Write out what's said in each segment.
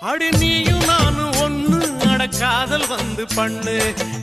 அடி நீயும் நானும் ஒண்ணு அட காதல் வந்து பண்ணு.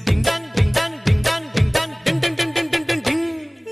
Ding dong ding dong ding dong ding dong ding ding ding ding ding ding ding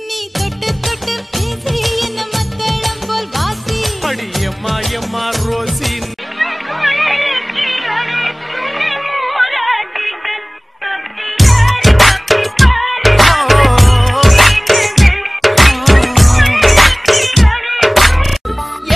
நீ தொட்டு தொட்டு பேசி என்ன மத்தளம் போல் வாசி. அடி எம்மா ரோசி.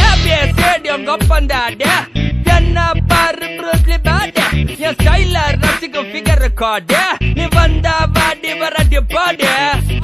ஏபிஎஸ் ஸ்டேடியம் கொப்பந்தாட என்ன பாரு ப்ரூஸ்லி பாட என் ஸ்டைல ரசிக்கும் ஃபிகர் ரெக்கார்டு நீ வந்தா வாடி வரடி பாடு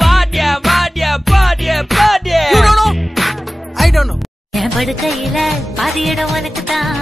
வாடிய வாடிய பாடிய பாடு ஐ டோன்ட் நோ என் படுக்கையில பாதி இடம் உனக்கு தான்.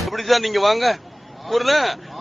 எப்படி சார் நீங்க வாங்க. ஒரு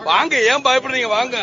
வாங்க ஏன் பயப்படுறீங்க? வாங்க.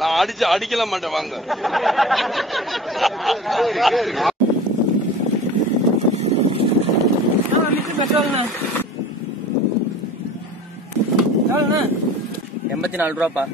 நான் அடிச்சு அடிக்கல மாட்டேன் வாங்க. எண்பத்தி நாலு ரூபாப்பா.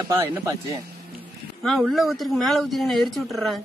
ஏப்பா என்னப்பாச்சு நான் உள்ள ஊத்திருக்கு மேல ஊத்திருக்கு நான் எரிச்சு விட்டுறேன்.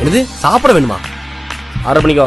என்னது சாப்பிட வேணுமா? ஆர்டர் பண்ணிக்கோ.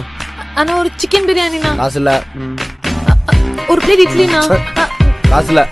அண்ணா ஒரு சிக்கன் பிரியாணிண்ணா காசு இல்ல. ஒரு பிளேட் இட்லிண்ணா காசு இல்ல.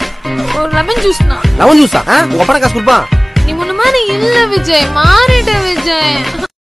ஒரு லெமன் ஜூஸ்ண்ணா லெமன் ஜூஸா உங்க அப்பா காசு கொடுப்பான்? நீ முன்ன மாதிரி இல்ல விஜய். மாறிட்ட விஜய்.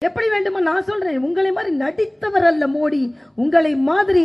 எப்படி வேண்டுமோ நான் சொல்றேன். உங்களை மாதிரி நடித்தவர் அல்ல மோடி. உங்களை மாதிரி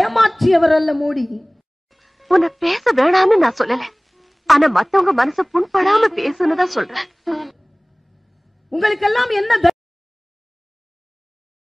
ஏமாற்றியவர் அல்ல மோடி. உன்னை பேச வேணாம்னு நான் சொல்லல. ஆனா மத்தவங்க மனசு புண்படாம பேசுன்னு தான் சொல்றேன். உங்களுக்கெல்லாம் என்ன